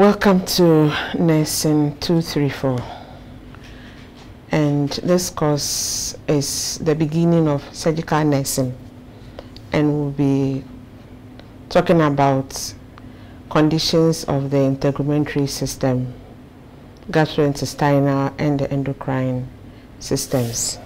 Welcome to Nursing 234. And this course is the beginning of surgical nursing. And we'll be talking about conditions of the integumentary system, gastrointestinal and the endocrine systems.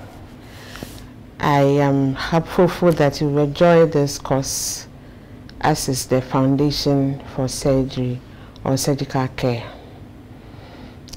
I am hopeful that you will enjoy this course as is the foundation for surgery or surgical care.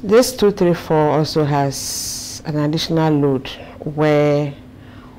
This 234 also has an additional load where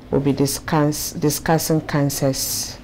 we'll be discuss, discussing cancers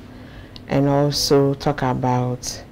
and also talk about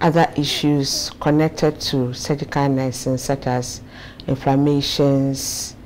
other issues connected to surgical nursing such as inflammations,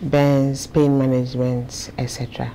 burns, pain management, etc.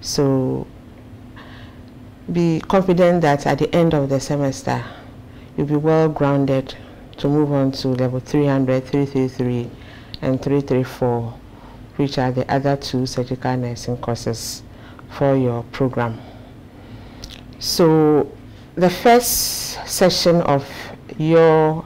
So be confident that at the end of the semester you'll be well grounded to move on to level 300, 333 and 334 which are the other two surgical nursing courses for your program. So the first session of your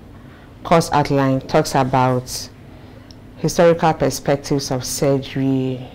course outline talks about historical perspectives of surgery.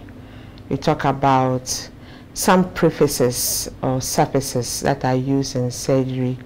We talk about some prefaces or surfaces that are used in surgery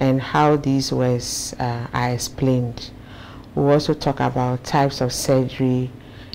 and how these words uh, are explained. We'll also talk about types of surgery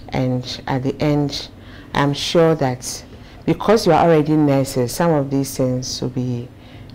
and at the end I'm sure that because you are already nurses, some of these things will be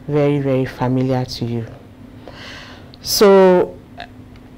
very, very familiar to you. So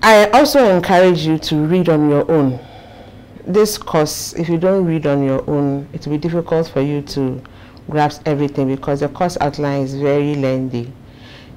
I also encourage you to read on your own. This course, if you don't read on your own, it will be difficult for you to grasp everything because the course outline is very lengthy.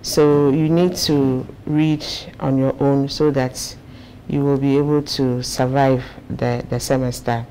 So you need to read on your own so that you will be able to survive the, the semester.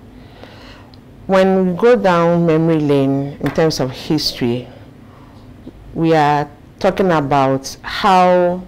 When we go down memory lane in terms of history, we are talking about how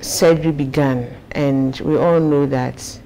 surgery began and we all know that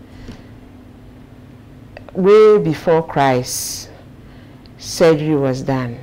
way before Christ surgery was done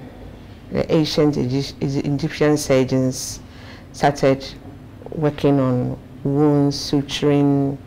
the ancient Egyptian surgeons started working on wounds suturing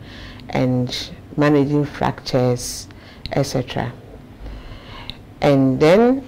and managing fractures etc and then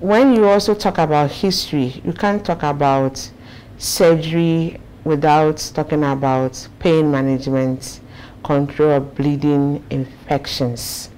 when you also talk about history, you can't talk about surgery without talking about pain management, control of bleeding, infections.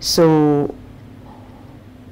So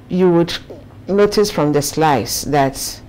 you would notice from the slides that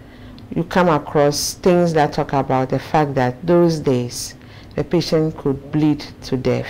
you come across things that talk about the fact that those days the patient could bleed to death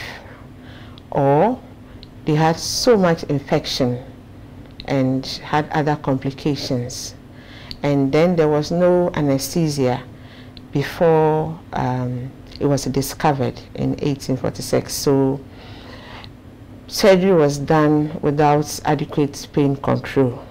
or they had so much infection and had other complications. And then there was no anesthesia before um, it was discovered in 1846. So surgery was done without adequate pain control.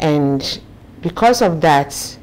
And because of that,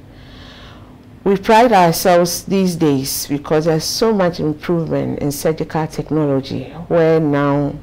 we pride ourselves these days because there's so much improvement in surgical technology where now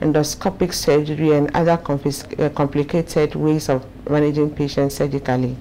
endoscopic surgery and other uh, complicated ways of managing patients surgically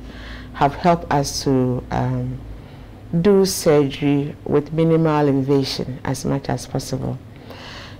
have helped us to um, do surgery with minimal invasion as much as possible.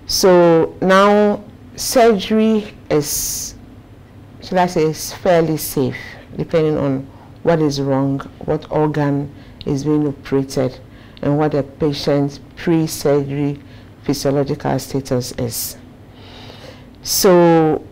So now surgery is, should I say, is fairly safe depending on what is wrong, what organ is being operated, and what the patient's pre-surgery physiological status is. So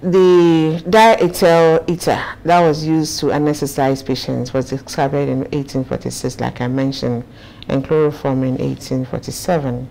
the diethyl ether that was used to anesthetize patients was discovered in 1846, like I mentioned, and chloroform in 1847.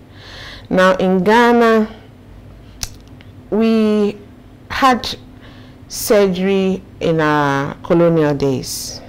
Now in Ghana, we had surgery in our colonial days.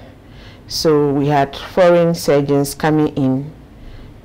So we had foreign surgeons coming in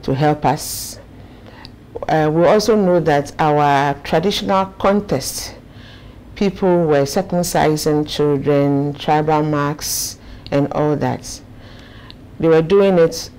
to help us uh, we also know that our traditional context, people were circumcising children, tribal marks, and all that. They were doing it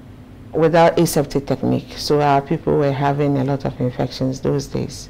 without aseptic technique, so our people were having a lot of infections those days.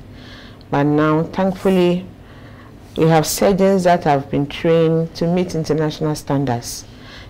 But now, thankfully, we have surgeons that have been trained to meet international standards.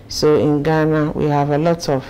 So in Ghana, we have a lot of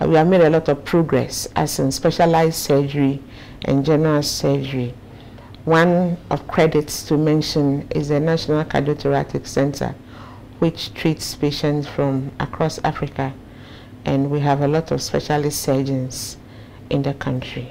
uh, we have made a lot of progress as in specialized surgery and general surgery. One of credits to mention is the National Cardiothoracic Center, which treats patients from across Africa. And we have a lot of specialist surgeons in the country.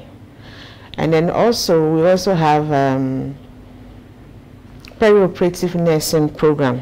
And then also, we also have um, perioperative nursing program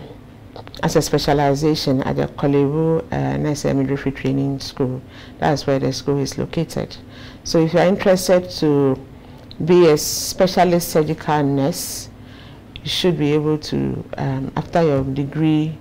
as a specialization at the Korle Bu uh, Nurse and Midwifery Training School. That's where the school is located. So if you're interested to be a specialist surgical nurse, you should be able to, um, after your degree,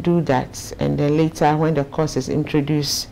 do that. And then later, when the course is introduced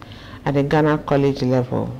at the Ghana College level,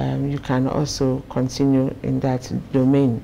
um, you can also continue in that domain.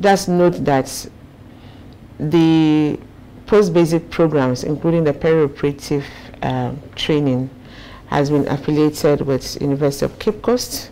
Just note that the post-basic programs, including the perioperative um, training, has been affiliated with University of Cape Coast.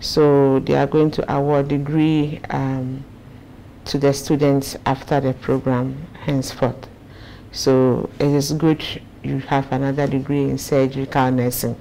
So they are going to award degree um, to the students after the program henceforth. So it is good you have another degree in surgical nursing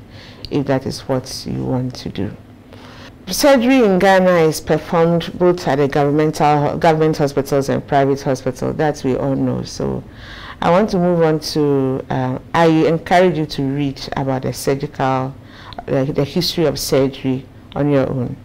if that is what you want to do. Surgery in Ghana is performed both at the governmental government hospitals and private hospitals. That we all know. So, I want to move on to. Uh, I encourage you to read about the surgical, uh, the history of surgery on your own.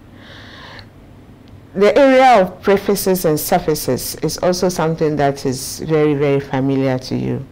The area of prefaces and surfaces is also something that is very, very familiar to you.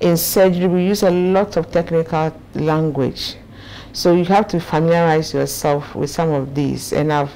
In surgery, we use a lot of technical language so you have to familiarize yourself with some of these and I've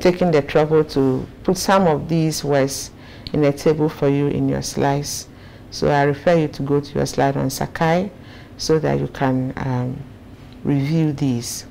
taken the trouble to put some of these words in a table for you in your slides. So I refer you to go to your slide on Sakai so that you can um, review these.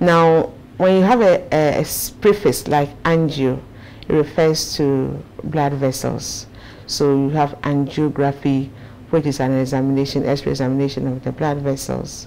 Now, when you have a, a, preface like angio, it refers to blood vessels. So you have angiography, which is an examination, X-ray examination of the blood vessels.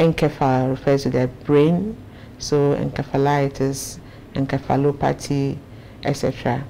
Encephal refers to the brain, so encephalitis, encephalopathy, etc.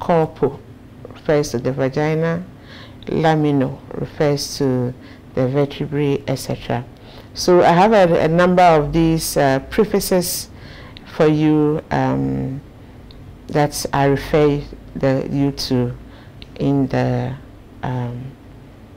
Colpo refers to the vagina. Lamino refers to the vertebrae, etc. So I have a, a number of these uh, prefaces for you um, that I refer the, you to in the um,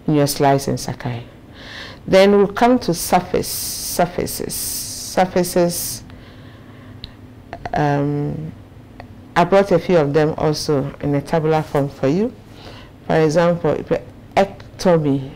in your slides in Sakai. Then we'll come to surface, surfaces. Surfaces, um, I brought a few of them also in a tabular form for you. For example, ectomy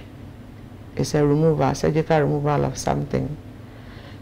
is a removal, surgical removal of something.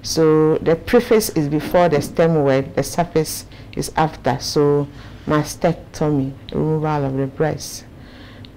So the preface is before the stem word, the surface is after. So mastectomy, removal of the breast,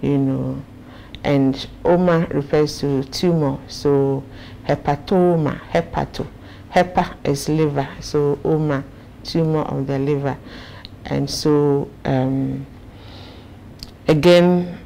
you know and oma refers to tumor so hepatoma hepato hepa is liver so oma tumor of the liver. And so um, again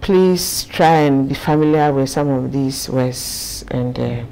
please try and be familiar with some of these words and uh,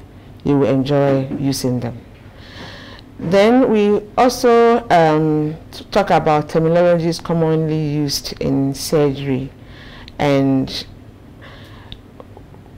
you will enjoy using them. Then we also um, talk about terminologies commonly used in surgery. And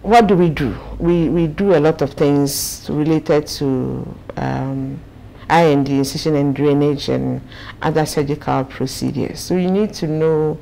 what do we do? We, we do a lot of things related to um, I&D, incision and drainage and other surgical procedures. So you need to know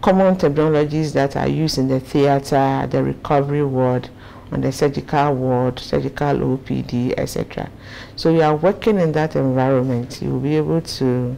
common terminologies that are used in the theater, the recovery ward, on the surgical ward, surgical OPD, etc. So you are working in that environment, you will be able to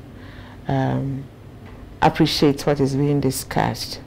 um, appreciate what is being discussed.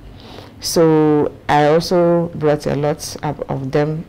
So I also brought a lot of them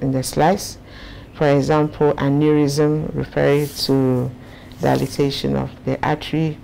in the slides. For example, aneurysm referring to dilatation of the artery.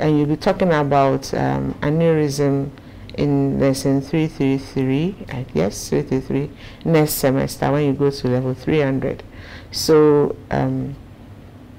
And you'll be talking about um, aneurysm in lesson 333, I guess, 333, next semester when you go to level 300. So um,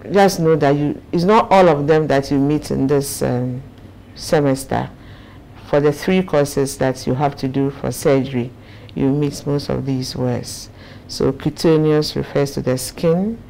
just know that you, it's not all of them that you meet in this um, semester for the three courses that you have to do for surgery, you meet most of these words. So cutaneous refers to the skin,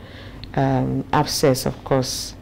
um, abscess, of course,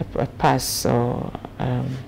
a, a pus or um,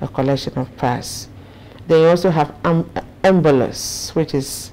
a collection of pus. They also have um, embolus, which is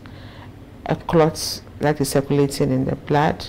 a clot that is circulating in the blood.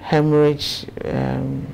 hemorrhage, um,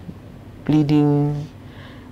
bleeding,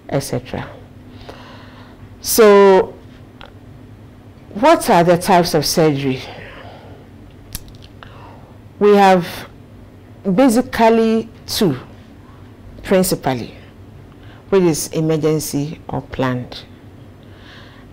etc. So, what are the types of surgery? We have basically two, principally, which is emergency or planned.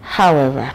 However,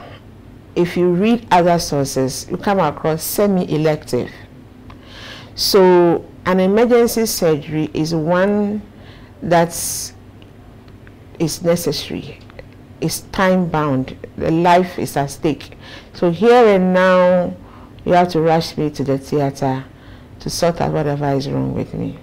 if you read other sources, you come across semi-elective. So an emergency surgery is one that is necessary. It's time bound. The life is at stake. So here and now, you have to rush me to the theater to sort out whatever is wrong with me.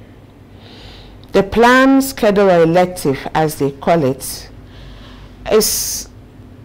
The plan schedule or elective, as they call it, is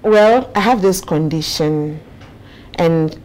well, I have this condition, and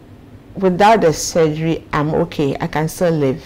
without the surgery, I'm okay. I can still live.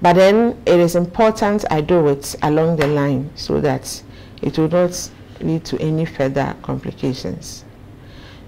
But then it is important I do it along the line so that it will not lead to any further complications.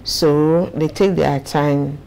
So they take their time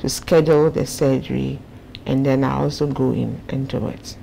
to schedule the surgery and then I also go in and do it.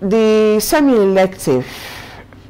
The semi-elective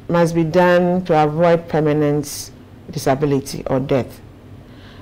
must be done to avoid permanent disability or death,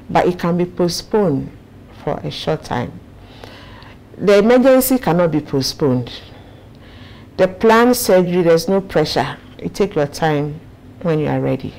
but it can be postponed for a short time. The emergency cannot be postponed. The planned surgery, there's no pressure. You take your time when you are ready.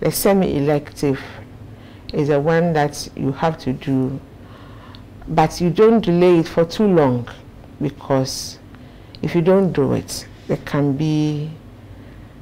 The semi-elective is the one that you have to do, but you don't delay it for too long because if you don't do it, there can be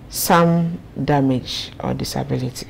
some damage or disability.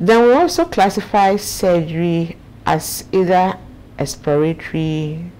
Then we also classify surgery as either exploratory,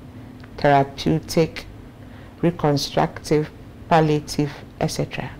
therapeutic, reconstructive, palliative, etc.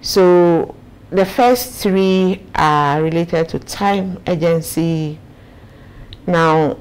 So the first three are related to time, agency. Now,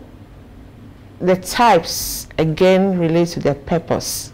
the types again relate to the purpose.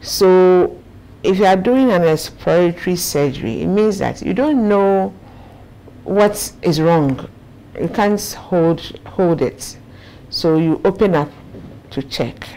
So if you are doing an exploratory surgery, it means that you don't know what is wrong. You can't hold, hold it. So you open up to check.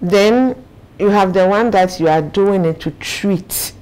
Then you have the one that you are doing it to treat.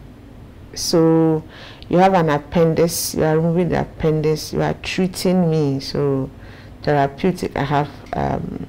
So you have an appendix, you are removing the appendix, you are treating me. So therapeutic, I have um,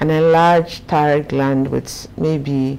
an enlarged thyroid gland with maybe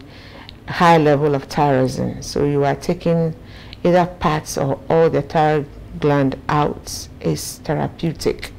high level of thyroxine. So you are taking either parts or all the thyroid gland out is therapeutic.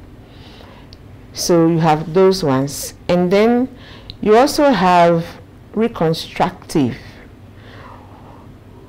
So you have those ones. And then you also have reconstructive,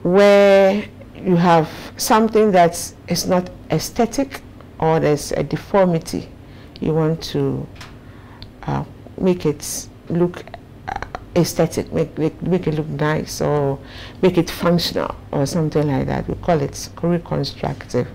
where you have something that is not aesthetic or there's a deformity. You want to uh, make it look aesthetic, make, make, make it look nice or make it functional or something like that. We call it reconstructive.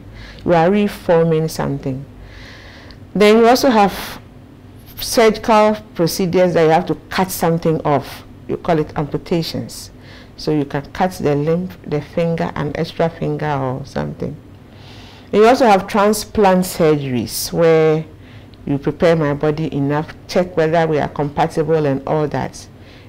You are reforming something. Then you also have surgical procedures that you have to cut something off. You call it amputations. So you can cut the limb, the finger, an extra finger or something. you also have transplant surgeries where you prepare my body enough, check whether we are compatible and all that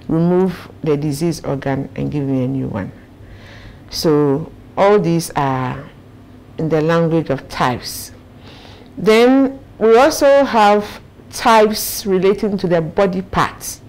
remove the diseased organ and give me a new one. So all these are in the language of types. Then we also have types relating to the body parts.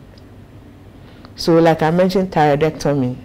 So like I mentioned thyroidectomy,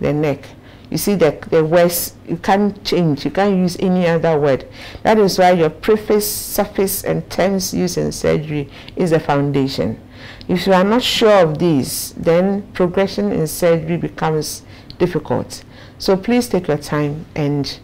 the neck. You see the, the words, you can't change, you can't use any other word. That is why your preface, suffix, and terms used in surgery is the foundation. If you are not sure of these, then progression in surgery becomes difficult. So please take your time and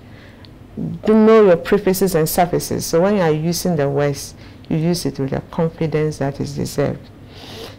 do know your prefaces and suffixes. So when you are using the words, you use it with the confidence that is deserved.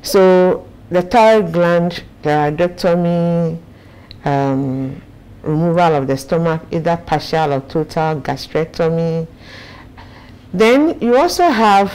So the thyroid gland, the thyroidectomy, um, removal of the stomach, either partial or total gastrectomy. Then you also have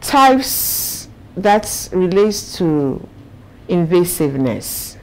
types that relates to invasiveness.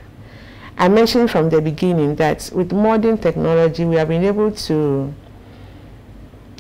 I mentioned from the beginning that with modern technology, we have been able to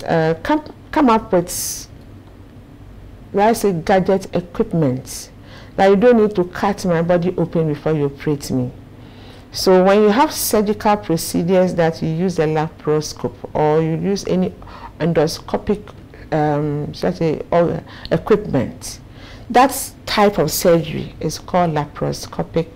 uh, come, come up with, I say, gadget equipment that you don't need to cut my body open before you operate me. So when you have surgical procedures that you use a laparoscope or you use any endoscopic um, a, or equipment, that type of surgery is called laparoscopic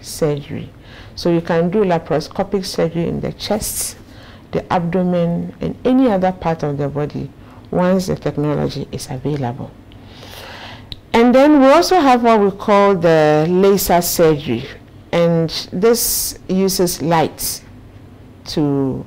surgery. So you can do laparoscopic surgery in the chest, the abdomen, and any other part of the body once the technology is available. And then we also have what we call the laser surgery. And this uses light to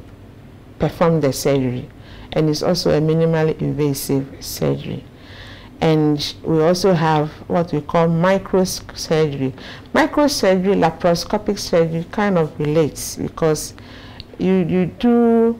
perform the surgery. And it's also a minimally invasive surgery. And we also have what we call microsurgery. Microsurgery, laparoscopic surgery kind of relates because you, you do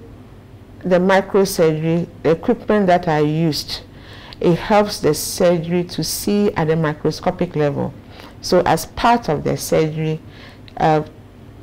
the microsurgery, the equipment that are used, it helps the surgery to see at the microscopic level. So as part of the surgery, uh,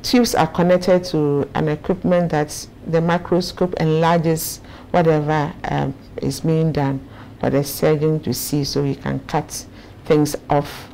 tubes are connected to an equipment that the microscope enlarges whatever um, is being done for the surgeon to see so he can cut things off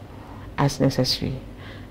as necessary.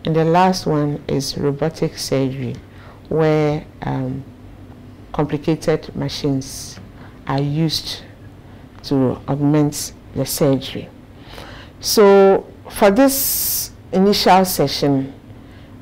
And the last one is robotic surgery where um, complicated machines are used to augment the surgery. So for this initial session,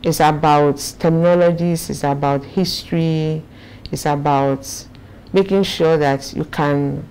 is about terminologies, it's about history, it's about making sure that you can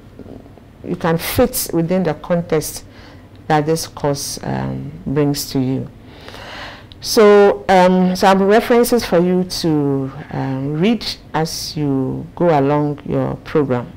you can fit within the context that this course um, brings to you. So um, some references for you to um, read as you go along your program.